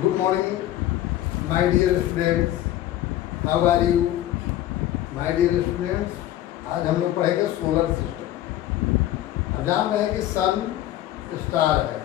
Good morning, my dear students. How are you? My dear students, आज हम लोग पढ़ेंगे सोलर सिस्टम अब जान रहे हैं कि सन स्टार है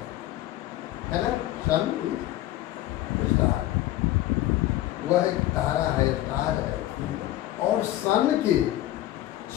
है ना सन स्टार वह एक तारा है स्टार है और सन के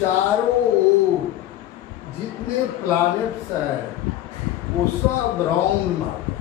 चारों ओर जितने प्लैनेट्स हैं वो सब राउंड मारते हैं।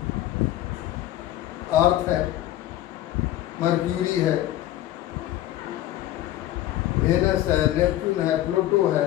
अर्थ है, मर्क्यूरी है, वेनस है नेपच्यून है, प्लूटो है,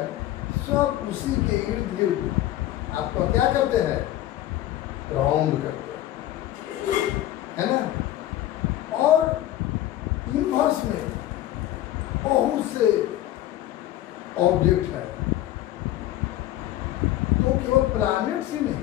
सब उसी के इर्द गिर्द। आपको क्या करते हैं? राउंड करते हैं। है ना? और यूनिवर्स में बहुत से ऑब्जेक्ट है तो केवल प्लैनेट्स ही नहीं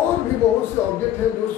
और भी बहुत से ऑब्जेक्ट है जो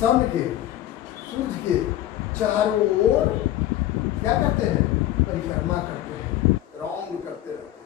सन के सूर्य के चारों ओर क्या करते हैं परिक्रमा करते हैं राउंड करते रहते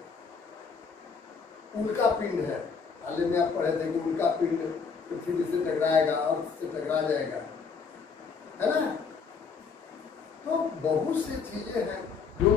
हैं उल्का पिंड है हाल ही में आप पढ़े थे कि उल्का पिंड पृथ्वी से टकराएगा अर्थ से टकरा जाएगा है ना तो बहुत सी चीज़ें हैं जो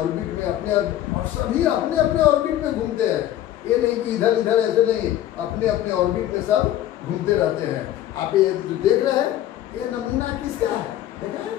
ऑर्बिट में अपने और सभी अपने अपने ऑर्बिट में घूमते हैं ये नहीं कि इधर इधर ऐसे नहीं अपने अपने ऑर्बिट में सब घूमते रहते हैं। आप ये जो देख रहे हैं, ये नमूना किसका है? देखा है?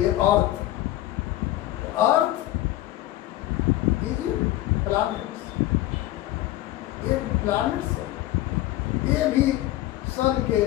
ये अर्थ अर्थ इज़ प्लैनेट्स ये प्लैनेट्स ये भी सन के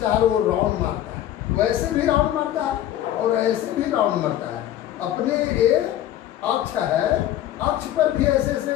चारों राउंड मारता है। वैसे भी राउंड मारता है और ऐसे भी राउंड मारता है। अपने ये अक्ष है, अक्ष पर भी ऐसे ऐसे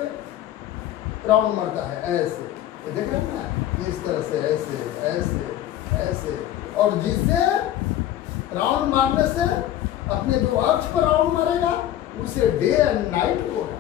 राउंड मारता है, ऐसे। देख रहे हैं ना? इस तरह से, ऐसे ऐसे ऐसे। और जिसे राउंड मारने से अपने जो अक्ष पर राउंड मारेगा, उसे डे एंड नाइट होगा।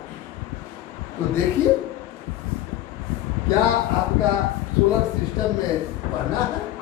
तो देखिए, क्या आपका सोलर सिस्टम में पढ़ना है?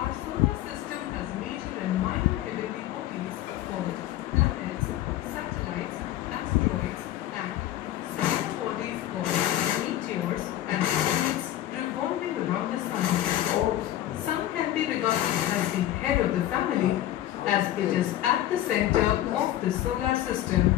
As it is at the center of the solar system.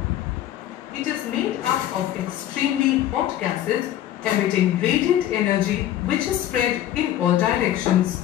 It is made up of extremely hot gases emitting radiant energy which is spread in all directions.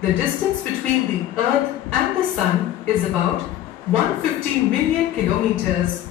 The distance between the Earth and the Sun is about 150 million kilometers.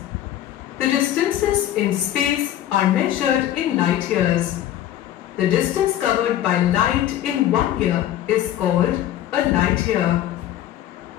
The distances in space are measured in light years. The distance covered by light in one year is called a light year.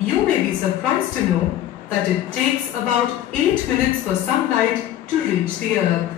You may be surprised to know that it takes about 8 minutes for sunlight to reach the Earth.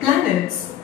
Planets.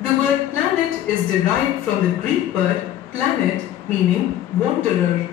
The word planet is derived from the Greek word planet meaning wanderer.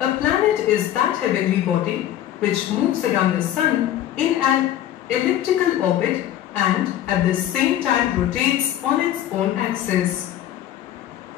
A planet is that heavenly body which moves around the sun in an elliptical orbit and at the same time rotates on its own axis.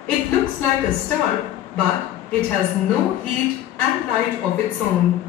It looks like a star but it has no heat and light of its own.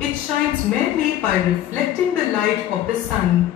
It shines merely by reflecting the light of the sun.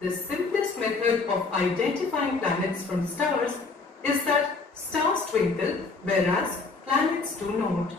The simplest method of identifying planets from stars is that stars twinkle whereas planets do not.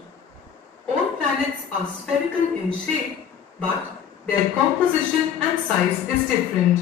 All planets are spherical in shape but their composition and size is different.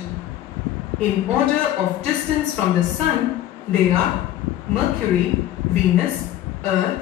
In order of distance from the Sun, they are Mercury, Venus, Earth,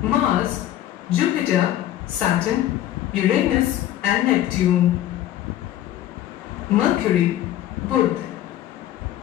Mars, Jupiter, Saturn, Uranus and Neptune. Mercury, Buddh.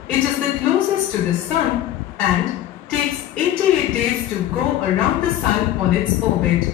It is the closest to the Sun and takes 88 days to go around the Sun on its orbit.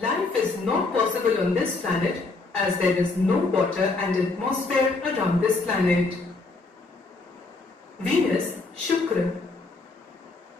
Life is not possible on this planet as there is no water and atmosphere around this planet. Venus, Shukra.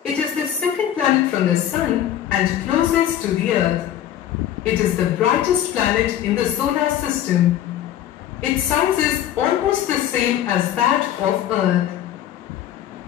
It is the second planet from the Sun and closest to the Earth. It is the brightest planet in the solar system. Its size is almost the same as that of Earth.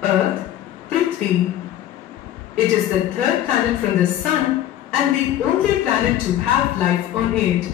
Earth, Prithvi. It is the third planet from the Sun and the only planet to have life on it.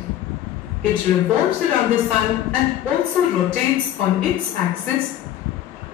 it revolves around the sun and also rotates on its axis,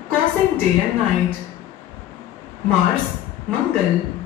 causing day and night. Mars, Mangal.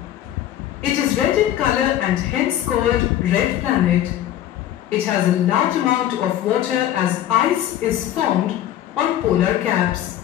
It is red in color and hence called red planet. It has a large amount of water as ice is formed on polar caps.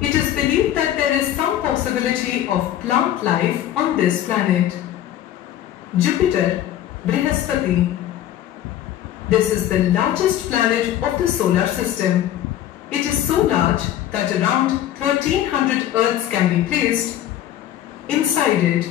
It is believed that there is some possibility of plant life on this planet. Jupiter, Brihaspati. This is the largest planet of the solar system. It is so large that around 1300 Earths can be placed inside it.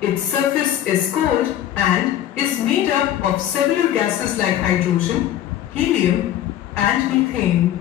Its surface is cold and is made up of several gases like hydrogen, helium and methane.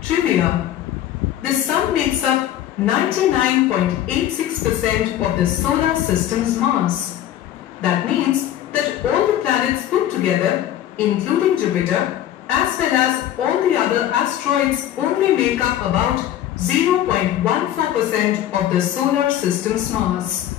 Trivia The Sun makes up 99.86% of the solar system's mass. That means that all the planets put together, including Jupiter, as well as all the other asteroids only make up about 0.14% of the solar system's mass.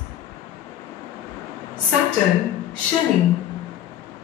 Saturn, Shani.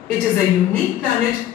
It is a unique planet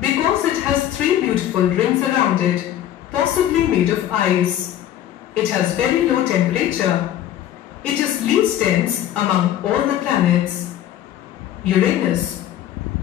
because it has three beautiful rings around it, possibly made of ice. It has very low temperature. It is least dense among all the planets. Uranus.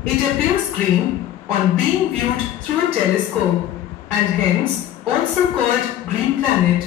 It appears green on being viewed through a telescope and hence also called green planet.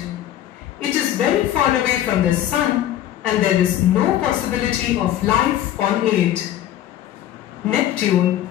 It is very far away from the sun and there is no possibility of life on it. Neptune.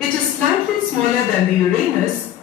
It is slightly smaller than the Uranus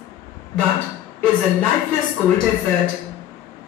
but is a lifeless cold desert.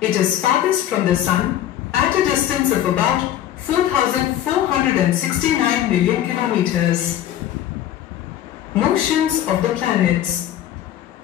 It is farthest from the sun at a distance of about 4,469 million kilometers. Motions of the planets.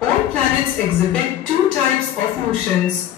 All planets exhibit two types of motions,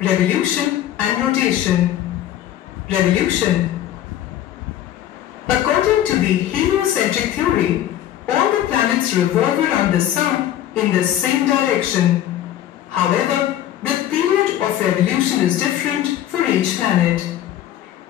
revolution and rotation. Revolution. According to the heliocentric theory, all the planets revolve around the sun in the same direction. However, the period of revolution is different for each planet.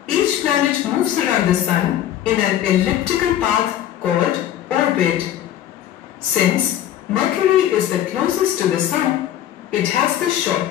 Each planet moves around the sun in an elliptical path called orbit. Since Mercury is the closest to the sun, it has the short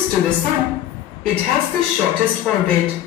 closest to the sun, it has the shortest orbit.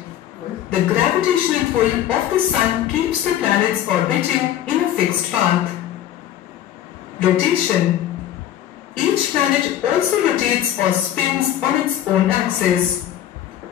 The gravitational pull of the sun keeps the planets orbiting in a fixed path. Rotation. Each planet also rotates or spins on its own axis.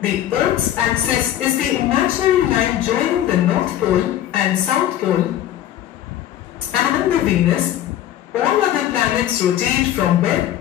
The Earth's axis is the imaginary line joining the North Pole and South Pole. And the Venus, all other planets rotate from where?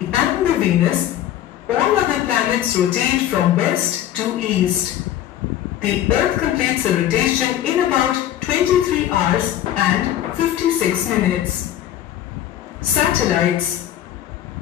And the Venus, all other planets rotate from west to east. The Earth completes a rotation in about 23 hours and 56 minutes. Satellites.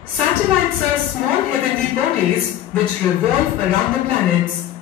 Satellites are small heavenly bodies which revolve around the planets.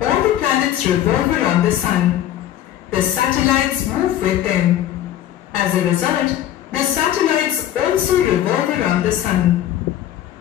All the planets revolve around the Sun. The satellites move with them. As a result, the satellites also revolve around the Sun.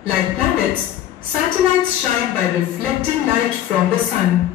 Like planets, Satellites shine by reflecting light from the sun.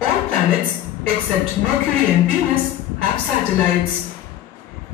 All planets, except Mercury and Venus, have satellites.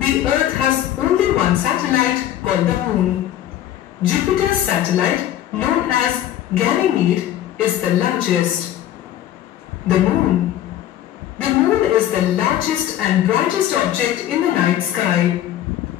The Earth has only one satellite called the Moon. Jupiter's satellite, known as Ganymede, is the largest. The Moon. The Moon is the largest and brightest object in the night sky.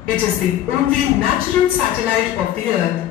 It is the only natural satellite of the Earth.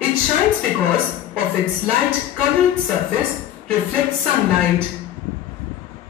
It shines because of its light-colored surface reflects sunlight.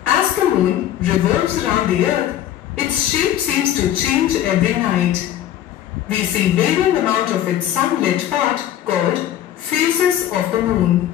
As the moon revolves around the earth, its shape seems to change every night. We see varying amount of its sunlit part called phases of the moon.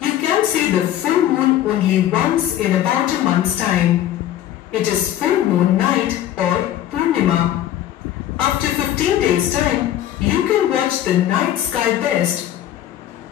You can see the full moon only once in about a month's time. It is full moon night or Purnima. After 15 days time, you can watch the night sky best,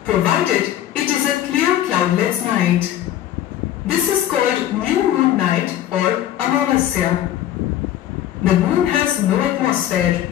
provided it is a clear cloudless night. This is called new moon night or Amavasya. The moon has no atmosphere.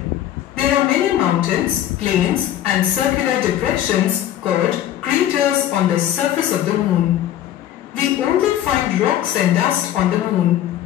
There are many mountains, plains and circular depressions called craters on the surface of the moon. We only find rocks and dust on the moon.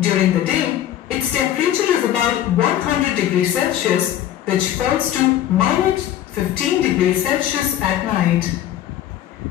During the day, its temperature is about 100 degrees Celsius which falls to minus 15 degrees Celsius at night.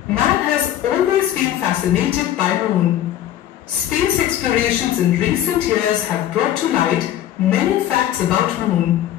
Man has always been fascinated by moon. Space explorations in recent years have brought to light many facts about moon.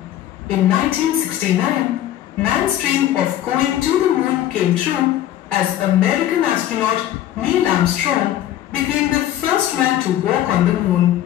In 1969, man's dream of going to the moon came true as American astronaut Neil Armstrong became the first man to walk on the moon.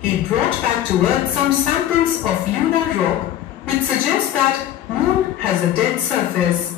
He brought back to Earth some samples of lunar rock which suggests that moon has a dead surface.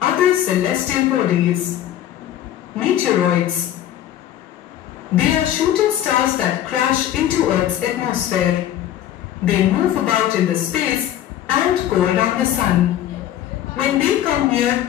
Other celestial bodies. Meteoroids. They are shooting stars that crash into Earth's atmosphere. They move about in the space and go around the sun. When they come near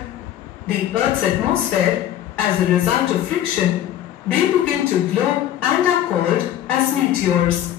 the Earth's atmosphere as a result of friction, they begin to glow and are called as meteors.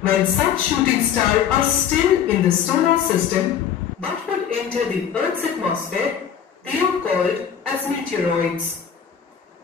When such shooting stars are still in the solar system but would enter the Earth's atmosphere, they are called as meteoroids.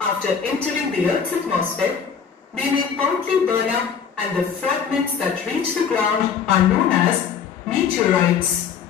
After entering the Earth's atmosphere, they may partly burn up and the fragments that reach the ground are known as meteorites.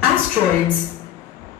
Asteroids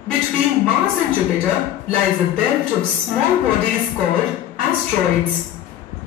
Between Mars and Jupiter lies a belt of small bodies called asteroids.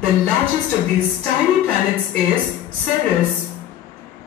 The largest of these tiny planets is Ceres.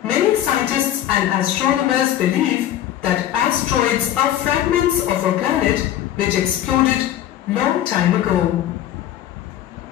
Many scientists and astronomers believe that asteroids are fragments of a planet which exploded long time ago.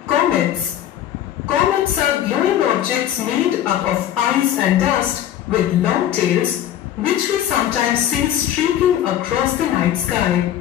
Comets Comets are glowing objects made up of ice and dust with long tails which we sometimes see streaking across the night sky.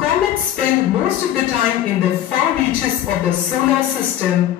Comets spend most of the time in the far reaches of the solar system.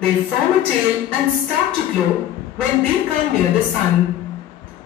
They form a tail and start to glow when they come near the sun.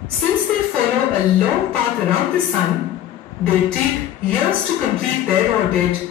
Since they follow a long path around the sun, they take years to complete their orbit.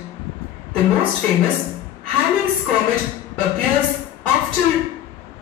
The most famous, Halley's Comet, appears after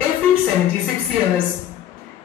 every 76 years.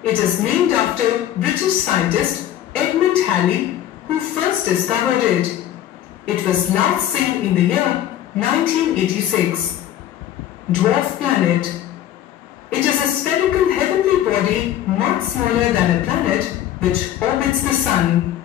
It is named after British scientist Edmund Halley who first discovered it. It was last seen in the year 1986. Dwarf planet. It is a spherical heavenly body much smaller than a planet which orbits the sun.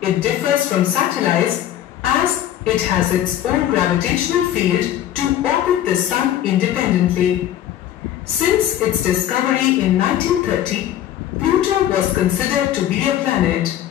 It differs from satellites as it has its own gravitational field to orbit the sun independently. Since its discovery in 1930, Pluto was considered to be a planet.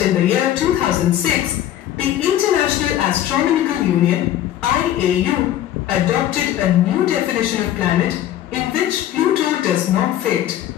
In the year 2006, the International Astronomical Union, IAU, adopted a new definition of planet in which Pluto does not fit.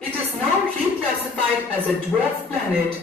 It is now reclassified as a dwarf planet.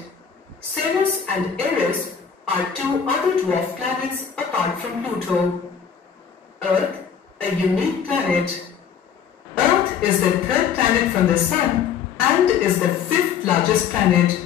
Ceres and Eris are two other dwarf planets apart from Pluto. Earth, a unique planet. Earth is the third planet from the Sun and is the fifth largest planet.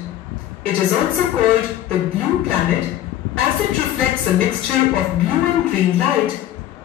It is also called the blue planet as it reflects a mixture of blue and green light,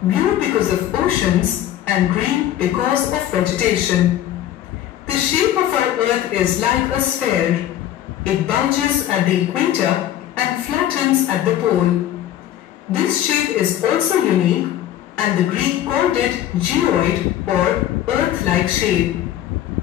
blue because of oceans and green because of vegetation. The shape of our earth is like a sphere. It bulges at the equator and flattens at the pole. This shape is also unique and the Greek called it geoid or earth-like shape.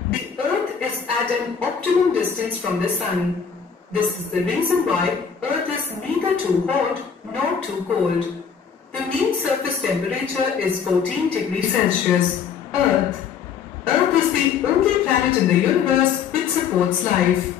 The earth is at an optimum distance from the sun. This is the reason why Earth is neither too hot nor too cold. The mean surface temperature is 14 degrees Celsius. Earth. Earth is the only planet in the universe which supports life.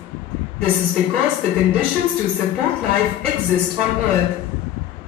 This is because the conditions to support life exist on Earth.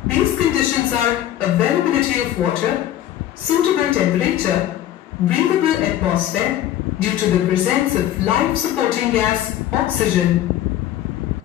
These conditions are availability of water, suitable temperature, breathable atmosphere due to the presence of life-supporting gas, oxygen,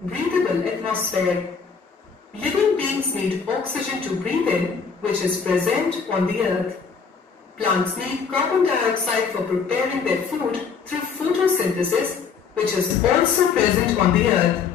breathable atmosphere. Living beings need oxygen to breathe in, which is present on the earth. Plants need carbon dioxide for preparing their food through photosynthesis, which is also present on the earth.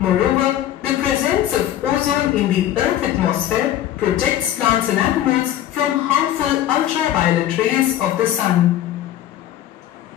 Moreover, the presence of ozone in the Earth atmosphere protects plants and animals from harmful ultraviolet rays of the sun.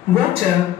Water.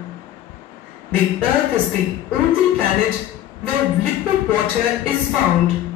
The Earth is the only planet where liquid water is found.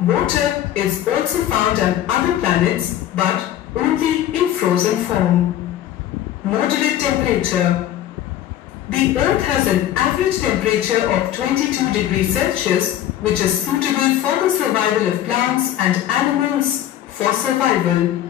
Water is also found on other planets but only in frozen form. Moderate temperature. The Earth has an average temperature of 22 degrees Celsius which is suitable for the survival of plants and animals for survival.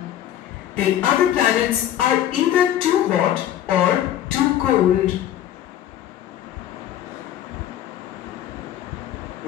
The other planets are either too hot or too cold.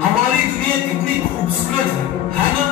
हमारी दुनिया कितनी खूबसूरत है है ना?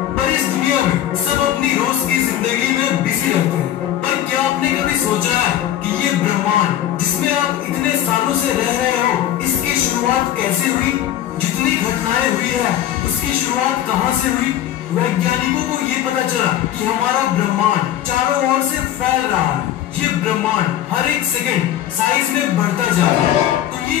पर इस दुनिया में सब अपनी रोज की ज़िंदगी में बिज़ी रहते हैं। पर क्या आपने कभी सोचा है कि ये ब्रह्मांड जिसमें आप इतने सालों से रह रहे हो, इसकी शुरुआत कैसे हुई? जितनी घटनाएँ हुई है, उसकी शुरुआत कहाँ से हुई? वैज्ञानिकों को ये पता चला कि हमारा ब्रह्मांड चारों ओर से फैल रहा है। ये ब्रह्मांड हर एक सेकंड साइज़ में बढ़ता जा रहा है। ये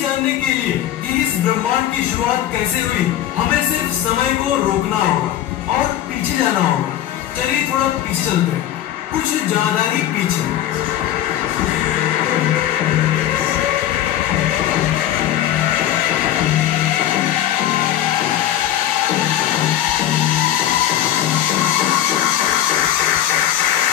जानने के लिए कि इस ब्रह्मांड की शुरुआत कैसे हुई, हमें सिर्फ़ समय को रोकना होगा और पीछे जाना होगा। चलिए थोड़ा पीछे चलते हैं। कुछ ज़्यादा ही पीछे।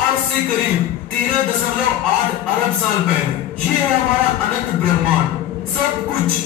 आज से करीब तेरह दशमलव आठ अरब साल पहले ये है हमारा अनंत ब्रह्मांड। सब कुछ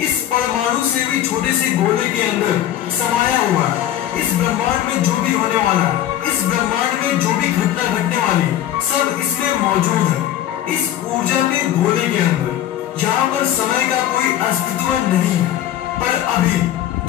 इस परमाणु से भी छोटे से गोले के अंदर समाया हुआ है। इस ब्रह्मांड में जो भी होने वाला इस ब्रह्मांड में जो भी घटना घटने वाली सब इसमें मौजूद है। इस ऊर्जा के गोले के अंदर। यहाँ पर समय का कोई अस्तित्व नहीं है। पर अभी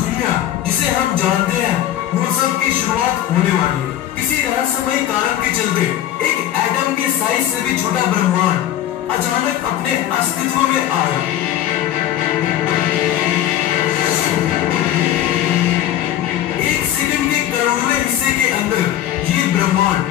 दुनिया, जिसे हम जानते हैं, वो सब की शुरुआत होने वाली है। किसी रहस्यमय कारण के चलते, एक एटम के साइज़ से भी छोटा ब्रह्मांड। अचानक अपने अस्तित्व में आया। एक सेकंड के करोड़वें हिस्से के अंदर ये ब्रह्मांड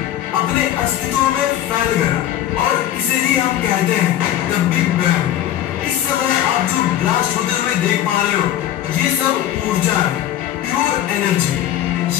अपने अस्तित्व में फैल गया और इसे ही हम कहते हैं द बिग बैंग इस समय आप जो ब्लास्ट होते हुए देख पा रहे हो, ये सब ऊर्जा है प्योर एनर्जी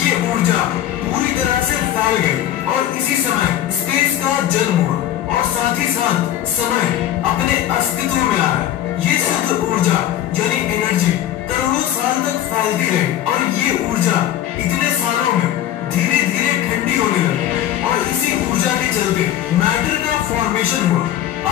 ये ऊर्जा पूरी तरह से फैल गई और इसी समय स्पेस का जन्म हुआ और साथ ही साथ समय अपने अस्तित्व में आया ये शुद्ध ऊर्जा, यानी एनर्जी करोड़ों साल तक फैलती रही। और ये ऊर्जा इतने सालों में धीरे धीरे ठंडी होने लगी। और इसी ऊर्जा के चलते मैटर का फॉर्मेशन हुआ।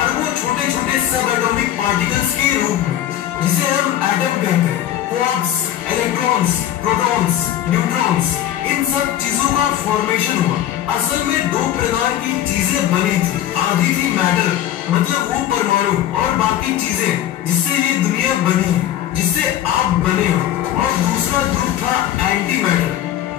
अरबों छोटे छोटे सब एटॉमिक पार्टिकल्स के रूप में, जिसे हम एटम कहते हैं क्वार्क्स इलेक्ट्रॉन्स प्रोटॉन्स न्यूट्रॉन्स इन सब चीज़ों का फॉर्मेशन हुआ। असल में दो प्रकार की चीज़ें बनी थी। आधी थी मैटर मतलब वो परमाणु और बाकी चीज़ें जिससे ये दुनिया बनी जिससे आप बने हो। और दूसरा ध्रुव था एंटी मैटर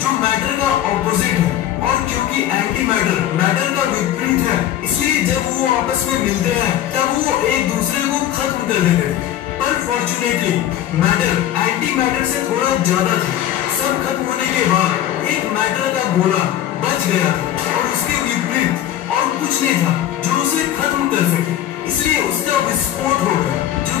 जो मैटर का ऑपोजिट है। और क्योंकि एंटी मैटर मैटर का विपरीत है, इसलिए जब वो आपस में मिलते हैं, तब वो एक दूसरे को खत्म कर देते हैं। पर फॉर्चुनेटली मैटर एंटी मैटर से थोड़ा ज़्यादा था। सब खत्म होने के बाद एक मैटर का गोला बच गया और उसके विपरीत और कुछ नहीं था। उसे खत्म कर सके। इसलिए उसका विस्फोट हो गया, जो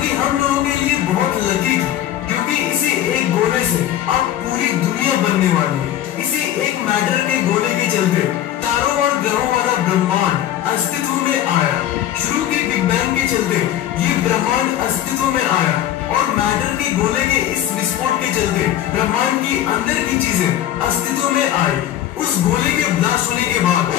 कि हम लोगों के लिए बहुत लकी था, क्योंकि इसी एक गोले से अब पूरी दुनिया बनने वाली है। इसी एक मैटर के गोले के चलते तारों और ग्रहों वाला ब्रह्मांड अस्तित्व में आया। शुरू के बिग बैंग के चलते ये ब्रह्मांड अस्तित्व में आया और मैटर के गोले के इस विस्फोट के चलते ब्रह्मांड की अंदर की चीज़ें अस्तित्व में आई। उस गोले के ब्लास्ट होने के बाद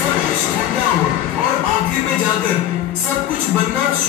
सब कुछ ठंडा हुआ।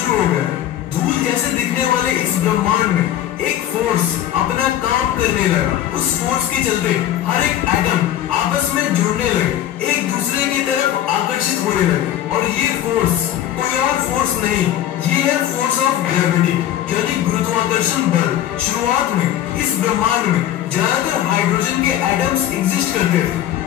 शुरू हो। गया धूल जैसे दिखने वाले इस ब्रह्मांड में एक फोर्स अपना काम करने लगा। उस फोर्स के चलते हर एक एटम आपस में जुड़ने लगे, एक दूसरे की तरफ़ आकर्षित होने लगे। और ये फोर्स कोई और फोर्स नहीं, ये है फोर्स ऑफ़ ग्रेविटी यानी गुरुत्वाकर्षण बल। शुरुआत में इस ब्रह्मांड में ज़्यादातर हाइड्रोजन के एटम्स एग्जिस्ट करते थे।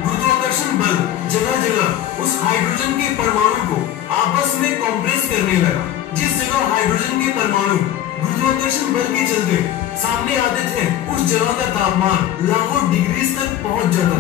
गुरुत्वाकर्षण बल जगह जगह उस हाइड्रोजन के परमाणु को आपस में कॉम्प्रेस करने लगा। जिस जगह हाइड्रोजन के परमाणु, गुरुत्वाकर्षण बल के चलते सामने आते थे, उस जगह का तापमान लाखों डिग्री तक पहुँच जाता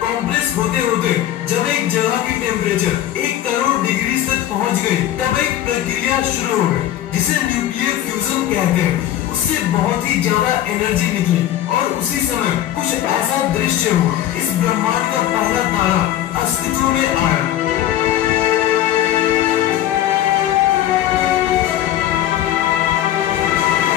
कॉम्प्रेस होते होते, जब एक जगह की टेम्परेचर एक करोड़ डिग्री तक पहुँच गई, तब एक प्रक्रिया शुरू हो गई, जिसे न्यूक्लियर फ्यूजन कहते हैं। उससे बहुत ही ज़्यादा एनर्जी निकली और उसी समय कुछ ऐसा दृश्य हुआ। इस ब्रह्मांड का पहला तारा अस्तित्व में आया।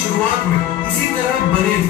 शुरुआत में इसी तरह बने। थे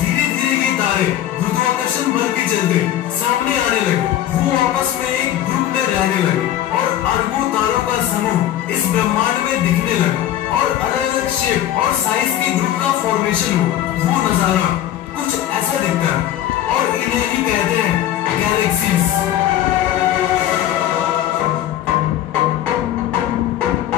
धीरे धीरे ये तारे गुरुत्वाकर्षण बल के चलते सामने आने लगे। वो आपस में एक ग्रुप में रहने लगे और अरबों तारों का समूह इस ब्रह्मांड में दिखने लगा और अलग अलग शेप और साइज़ के ग्रुप का फॉर्मेशन हुआ। वो नज़ारा कुछ ऐसा दिखता है।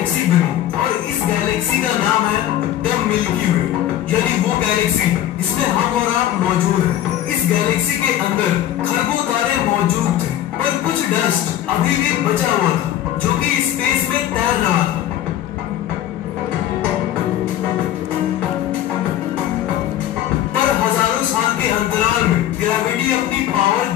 गैलेक्सी बनी। और इस गैलेक्सी का नाम है द मिल्की वे यानी वो गैलेक्सी जिसमें हम और आप मौजूद हैं। इस गैलेक्सी के अंदर खरबों तारे मौजूद थे, पर कुछ डस्ट अभी भी बचा हुआ था, जो कि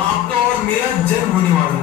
आपका और मेरा जन्म होने वाला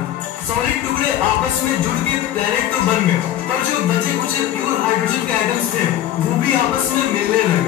सॉलिड टुकड़े आपस में जुड़ के प्लैनेट तो बन गए। पर जो बचे कुछ प्योर हाइड्रोजन के आइटम्स थे, वो भी आपस में मिलने लगे।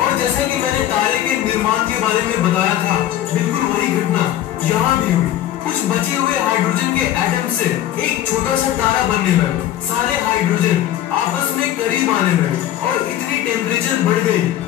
और जैसा कि मैंने तारे के निर्माण के बारे में बताया था, बिल्कुल वही घटना यहाँ भी हुई। कुछ बचे हुए हाइड्रोजन के एटम से एक छोटा सा तारा बनने लगा। सारे हाइड्रोजन आपस में करीब आने लगे और इतनी टेम्परेचर बढ़ गई।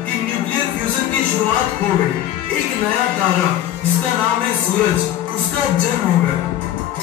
फ्यूजन की शुरुआत हो गई। एक नया तारा, जिसका नाम है सूरज, उसका जन्म हो गया।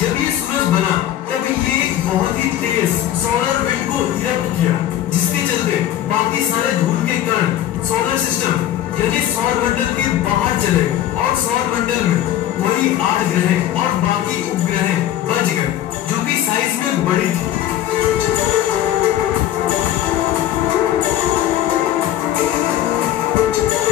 जब ये सूरज बना तब ये बहुत ही तेज सोलर विंड को इरप्ट किया, जिसके चलते बाकी सारे धूल के कण सोलर सिस्टम यानी सौर मंडल के बाहर चले और सौर मंडल में वही आठ ग्रह और बाकी उपग्रह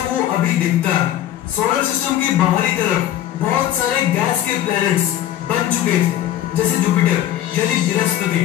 जैसा वो अभी दिखता है। सोलर सिस्टम की बाहरी तरफ़ बहुत सारे गैस के प्लैनेट्स बन चुके थे, जैसे जुपिटर यानी बृहस्पति।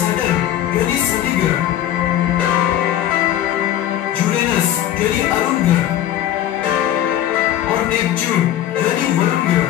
सैटर्न यानी शनि ग्रह। यूरेनस यानी अरुण ग्रह। और नेपच्यून यानी वरुण ग्रह।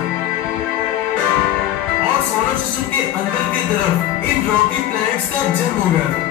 और सोलर सिस्टम के अंदर की तरफ़ इन रॉकी प्लैनेट्स का जन्म हो गया यानी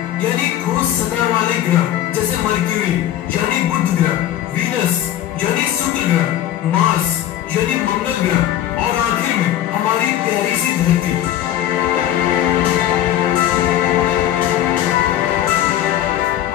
ठोस वाले ग्रह जैसे मर्क्यूरी, यानी बुध ग्रह वीनस, यानी शुक्र ग्रह मार्स, यानी मंगल ग्रह और आखिर में हमारी प्यारी सी धरती।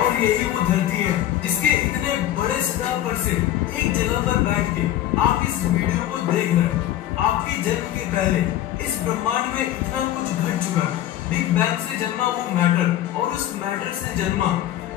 और यही वो धरती है, जिसके इतने बड़े सतह पर से एक जगह पर बैठ के आप इस वीडियो को देख रहे हैं। आपके जन्म के पहले इस ब्रह्मांड में इतना कुछ घट चुका है। बिग बैंग से जन्मा वो मैटर उस मैटर से जन्मा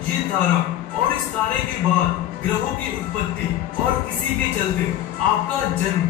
ये तारा और इस तारे के बाद ग्रहों की उत्पत्ति और इसी के चलते आपका जन्म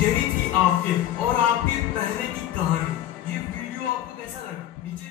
यही थी आपके और आपके पहले की कहानी। ये वीडियो आपको कैसा लगा? नीचे